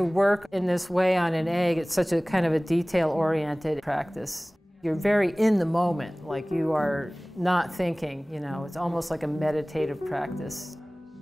To work in this way on an egg, it's such a kind of a detail-oriented practice. You're very in the moment, like you are not thinking, you know, it's almost like a meditative practice.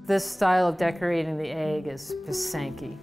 This style of decorating the egg is Pysanky.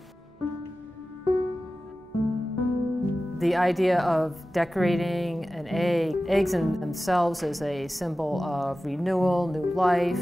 The idea of decorating an egg, eggs in themselves as a symbol of renewal, new life,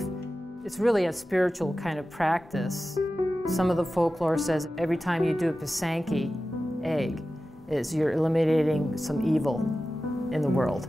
it's really a spiritual kind of practice. Some of the folklore says every time you do a Pysanky egg, is you're eliminating some evil in the world.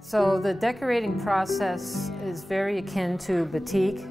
So the decorating process is very akin to batik.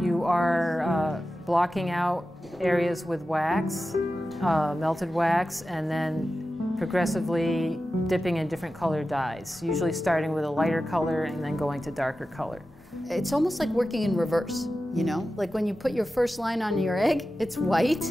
You are uh, blocking out areas with wax, uh, melted wax, and then progressively dipping in different color dyes, usually starting with a lighter color and then going to darker color. It's almost like working in reverse, you know? Like when you put your first line on your egg, it's white.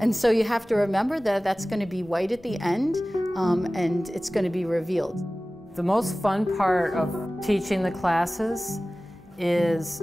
And so you have to remember that that's going to be white at the end um, and it's going to be revealed. The most fun part of teaching the classes is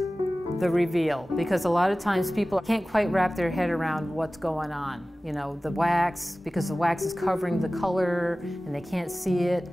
the reveal because a lot of times people can't quite wrap their head around what's going on. You know, the wax, because the wax is covering the color and they can't see it.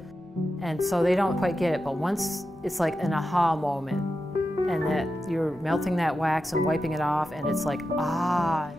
And so they don't quite get it. But once it's like an aha moment and that you're melting that wax and wiping it off and it's like, ah.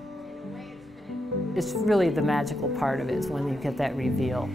It's really the magical part of it is when you get that reveal.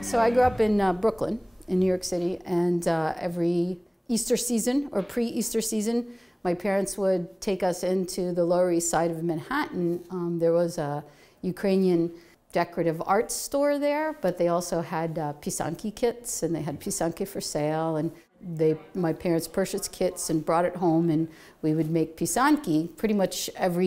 So I grew up in uh, Brooklyn, in New York City, and uh, every Easter season or pre-Easter season, my parents would take us into the Lower East Side of Manhattan. Um, there was a Ukrainian decorative art store there, but they also had uh, Pysanky kits, and they had Pysanky for sale, and they, my parents purchased kits and brought it home, and we would make Pysanky pretty much every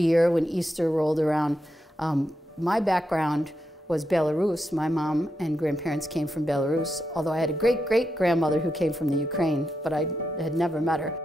year when Easter rolled around. Um, my background was Belarus. My mom and grandparents came from Belarus, although I had a great great grandmother who came from the Ukraine, but I had never met her.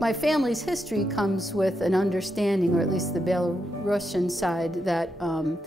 My family's history comes with an understanding, or at least the Belarusian side, that um,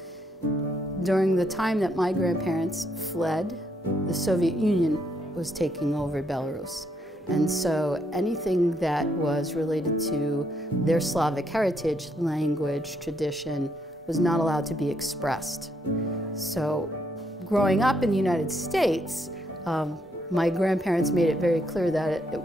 during the time that my grandparents fled, the Soviet Union was taking over Belarus. And so anything that was related to their Slavic heritage, language, tradition, was not allowed to be expressed. So growing up in the United States, um, my grandparents made it very clear that it, it,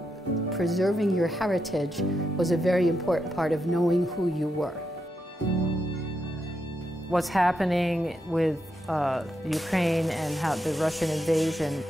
preserving your heritage was a very important part of knowing who you were. What's happening with uh, Ukraine and how the Russian invasion,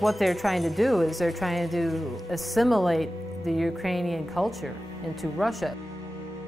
what they're trying to do is they're trying to assimilate the Ukrainian culture into Russia.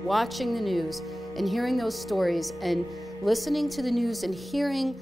Watching the news, and hearing those stories and listening to the news and hearing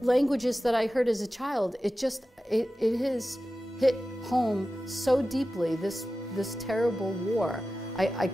languages that I heard as a child, it just, it, it has hit home so deeply, this, this terrible war. I, I,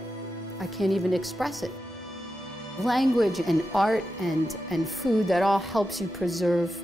I can't even express it. Language and art and, and food, that all helps you preserve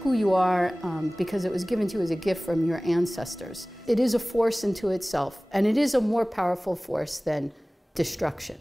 who you are um, because it was given to you as a gift from your ancestors. It is a force into itself, and it is a more powerful force than destruction.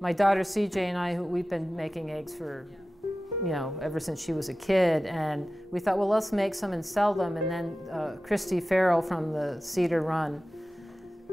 My daughter CJ and I, we've been making eggs for, you know, ever since she was a kid. And we thought, well, let's make some and sell them. And then uh, Christy Farrell from the Cedar Run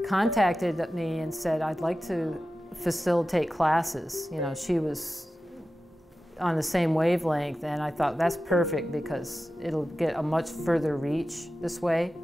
contacted me and said, I'd like to facilitate classes. You know, she was on the same wavelength. And I thought, that's perfect because it'll get a much further reach this way.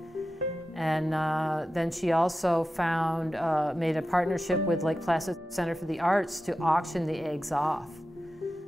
And uh, then she also found, uh, made a partnership with Lake Placid Center for the Arts to auction the eggs off.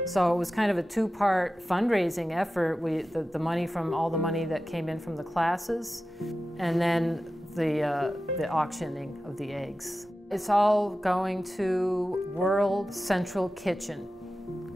So it was kind of a two-part fundraising effort. We, the, the, money from all the money that came in from the classes, and then the, uh, the auctioning of the eggs. It's all going to World Central Kitchen,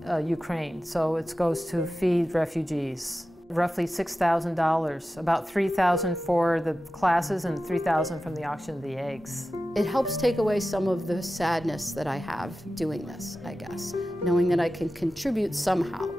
uh, Ukraine. So it goes to feed refugees roughly $6,000, about 3,000 for the classes and 3,000 from the auction of the eggs. It helps take away some of the sadness that I have doing this, I guess, knowing that I can contribute somehow.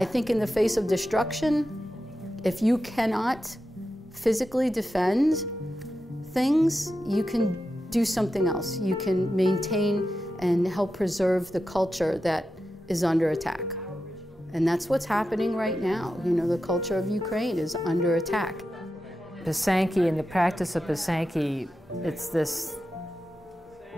I think in the face of destruction, if you cannot physically defend things, you can do something else. You can maintain and help preserve the culture that is under attack. And that's what's happening right now. You know, the culture of Ukraine is under attack. Pisanki and the practice of Pisanki, it's this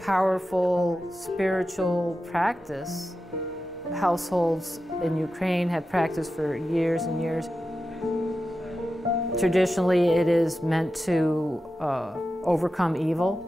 powerful spiritual practice. Households in Ukraine have practiced for years and years. Traditionally, it is meant to uh, overcome evil.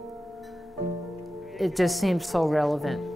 It just seems so relevant.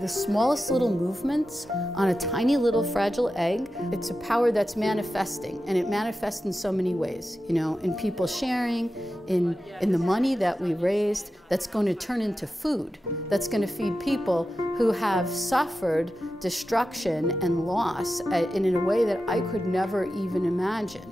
The smallest little movements on a tiny little fragile egg, it's a power that's manifesting, and it manifests in so many ways, you know, in people sharing, in, in the money that we raised, that's going to turn into food, that's going to feed people who have suffered destruction and loss uh, in a way that I could never even imagine.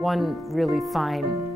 One really fine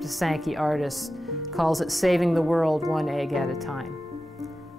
Pisanki artist calls it saving the world one egg at a time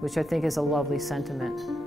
which I think is a lovely sentiment.